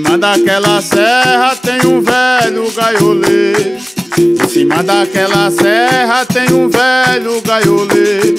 daquela serra tem um velho gaioleiro. Em cima daquela serra tem um velho gaioleiro.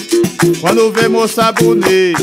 Quando vê moça bonita,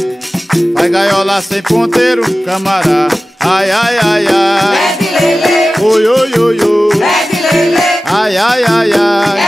vai gaiola sem ponteiro, camará. Ai, ai, ai, ai. De lele, Oi, oi, oi, oi. lele, Ai, ai, ai, ai.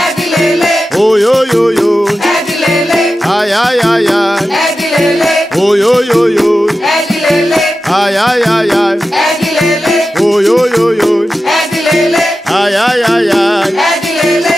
Ai, ai, ai, é de lele,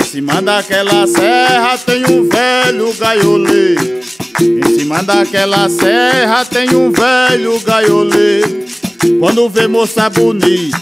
Em cima daquela serra tem um velho gaioleiro. Em cima daquela serra tem um velho gaioleiro. Quando vê moça bonita,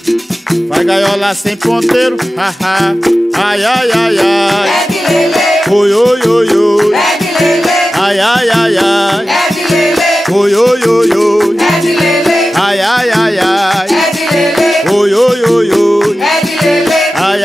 vai gaiola sem ponteiro. Haha. Ai, ai, ai, ai. é de lele, Oi, oi, oi, oi. é de lele, Ai, ai, ai, ai. é de lele, Oi, oi, oi, oi.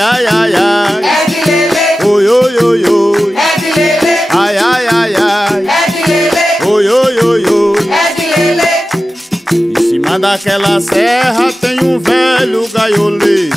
Ai, ai, ai, é de lele, Oi, oi, oi, oi. é de lele, Ai, ai, ai, ai. é de lele, Oi, oi, oi, oi. é de lele, Em cima daquela serra tem um velho gaioleiro.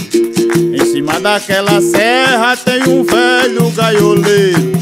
Em cima daquela serra tem um velho gaioleiro.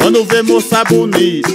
Quando vê moça bonita,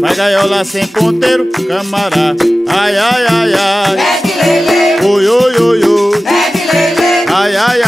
faz gaiola sem ponteiro, camará. Ai, ai, ai, ai. é de lele, Oi, oi, oi, oi. é de lele, Ai, ai, ai, ai.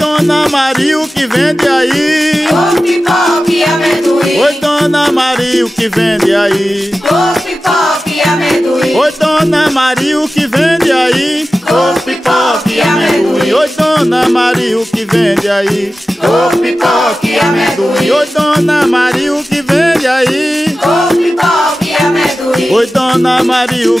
Dona Maria, o que vende aí? o pipoca e amendoim, Oi, dona Maria, o que vende aí? o pipoca e amendoim, Oi, dona Maria, o que vende aí? o pipoca e amendoim, Oi, dona Maria, o que vende aí? o pipoca e amendoim, Oi, dona Maria, o que vende aí? o pipoca e amendoim, Oi, dona Maria, o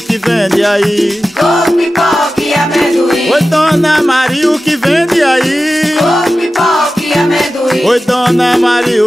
que vende aí? o pipoca e amendoim, Oi, dona Maria, o que vende aí?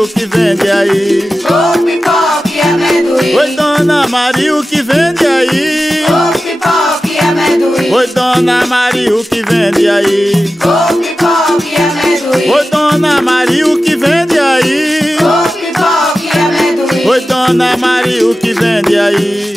O que vende aí? o pipoca e amendoim, Oi, dona Maria, o que vende aí? o pipoca e amendoim, Oi, dona Maria, o que vende aí? o pipoca e amendoim, Oi, dona Maria, o que vende aí? o pipoca e amendoim, Oi, dona Maria, o que vende aí?